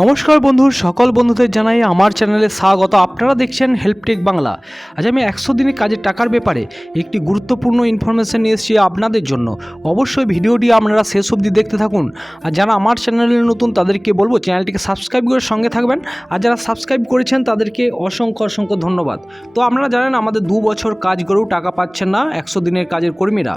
নমস্কার বন্ধু, সকল বন্ধুদের জানাই আমার চ্যানেলে স্বাগত। আপনারা দেখছেন হেল্পটেক বাংলা। আজ আমি একশো দিনের কাজের টাকার ব্যাপারে একটি গুরুত্বপূর্ণ ইনফরমেশন নিয়ে এসেছি আপনাদের জন্য। অবশ্যই ভিডিওটি আপনারা শেষ অবধি দেখতে থাকুন। আর যারা আমার চ্যানেলে নতুন, তাদেরকে বলব, চ্যানেলটিকে সাবস্ক্রাইব করে সঙ্গে থাকবেন। আর যারা সাবস্ক্রাইব করেছেন, তাদেরকে অসংখ্য অসংখ্য ধন্যবাদ। তো আপনারা জানেন, আমাদের দু বছর কাজ করেও টাকা পাচ্ছেন না একশো দিনের কাজের কর্মীরা।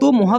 তো মহা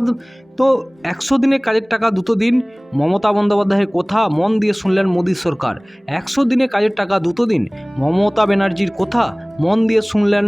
তো একশো দিনের কাজের টাকা দুটো দিন মমতা বন্দ্যোপাধ্যায়ের কথা মন দিয়ে শুনলেন মোদী সরকার। একশো দিনে কাজের টাকা দুটো দিন মমতা ব্যানার্জির কথা মন দিয়ে শুনলেন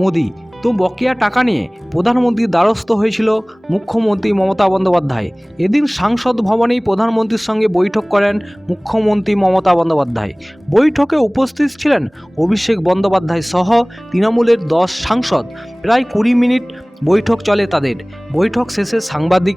মোদী। তো বকেয়া টাকা নিয়ে প্রধানমন্ত্রীর দ্বারস্থ হয়েছিল মুখ্যমন্ত্রী মমতা বন্দ্যোপাধ্যায়। এদিন সাংসদ ভবনেই প্রধানমন্ত্রীর সঙ্গে বৈঠক করেন মুখ্যমন্ত্রী মমতা বন্দ্যোপাধ্যায়। বৈঠকে উপস্থিত ছিলেন অভিষেক বন্দ্যোপাধ্যায় সহ তৃণমূলের দশ সাংসদ। প্রায় কুড়ি মিনিট বৈঠক চলে তাদের। বৈঠক শেষে সাংবাদিক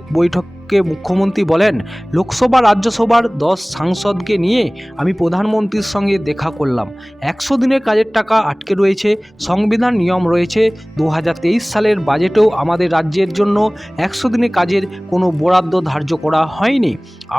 বৈঠককে মুখ্যমন্ত্রী বলেন, লোকসভা, রাজ্যসভার দশ সাংসদকে নিয়ে আমি প্রধানমন্ত্রীর সঙ্গে দেখা করলাম। একশো দিনের কাজের টাকা আটকে রয়েছে, সংবিধান নিয়ম রয়েছে। দু হাজার তেইশ সালের বাজেটেও আমাদের রাজ্যের জন্য একশো দিনের কাজের কোনো বরাদ্দ ধার্য করা হয়নি।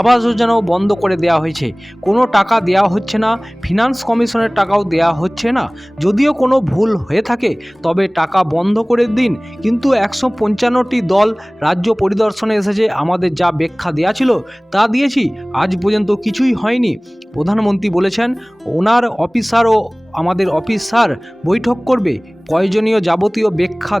আবাস যোজনাও বন্ধ করে দেওয়া হয়েছে। কোনো টাকা দেওয়া হচ্ছে না, ফিনান্স কমিশনের টাকাও দেওয়া হচ্ছে না। যদিও কোনো ভুল হয়ে থাকে, তবে টাকা বন্ধ করে দিন। কিন্তু একশো পঞ্চান্নটি দল রাজ্য পরিদর্শনে এসেছে, আমাদের যা ব্যাখ্যা দেওয়া ছিল তা দিয়েছি। আজ পর্যন্ত কিছুই হয়নি। প্রধানমন্ত্রী বলেছেন, ওনার অফিসার ও আমাদের অফিসার বৈঠক করবে। প্রয়োজনীয় যাবতীয় ব্যাখ্যা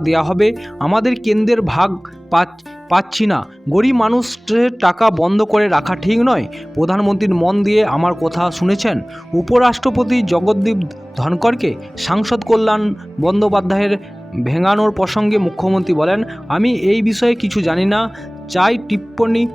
দেওয়া হবে। আমাদের কেন্দ্রের ভাগ পাচ- পাচ্ছি না। গরিব মানুষের টাকা বন্ধ করে রাখা ঠিক নয়। প্রধানমন্ত্রীর মন দিয়ে আমার কথা শুনেছেন। উপরাষ্ট্রপতি জগদ্দীপ ধনকরকে সাংসদ কল্যাণ বন্দ্যোপাধ্যায়ের ভেঙানোর প্রসঙ্গে মুখ্যমন্ত্রী বলেন, আমি এই বিষয়ে কিছু জানি না। চাই টিপ্পণী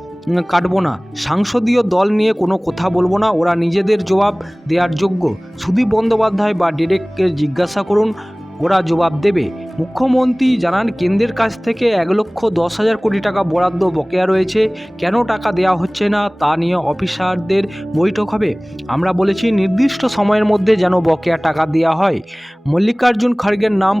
কাটবো না। সাংসদীয় দল নিয়ে কোনো কথা বলব না। ওরা নিজেদের জবাব দেওয়ার যোগ্য। সুদীপ বন্দ্যোপাধ্যায় বা ডিরেক্টকে জিজ্ঞাসা করুন, ওরা জবাব দেবে। মুখ্যমন্ত্রী জানান, কেন্দ্রের কাছ থেকে এক লক্ষ দশ হাজার কোটি টাকা বরাদ্দ বকেয়া রয়েছে। কেন টাকা দেওয়া হচ্ছে না? তা নিয়ে অফিসারদের বৈঠক হবে। আমরা বলেছি, নির্দিষ্ট সময়ের মধ্যে যেন বকেয়া টাকা দেওয়া হয়। মল্লিকার্জুন খড়গের নাম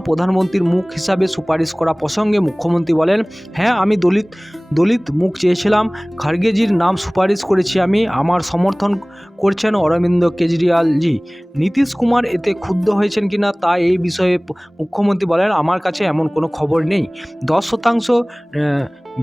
প্রধানমন্ত্রীর মুখ হিসাবে সুপারিশ করা প্রসঙ্গে মুখ্যমন্ত্রী বলেন হ্যাঁ আমি দলিত দলিত মুখ চেয়েছিলাম। খার্গেজির নাম সুপারিশ করেছি আমি। আমার সমর্থন করছেন অরবিন্দ কেজরিওয়ালজি। নীতিশ কুমার এতে ক্ষুব্ধ হয়েছেন কিনা তা এই বিষয়ে মুখ্যমন্ত্রী বলেন আমার কাছে এমন কোনো খবর নেই। দশ শতাংশ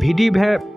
ভিডি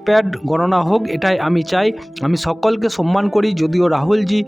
প্যাড গণনা হোক, এটাই আমি চাই। আমি সকলকে সম্মান করি। যদিও রাহুলজি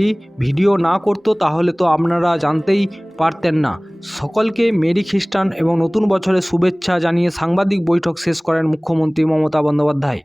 এই ভিডিও না করত, তাহলে তো আপনারা জানতেই পারতেন না। সকলকে মেরি খ্রিস্টান এবং নতুন বছরের শুভেচ্ছা জানিয়ে সাংবাদিক বৈঠক শেষ করেন মুখ্যমন্ত্রী মমতা বন্দ্যোপাধ্যায়।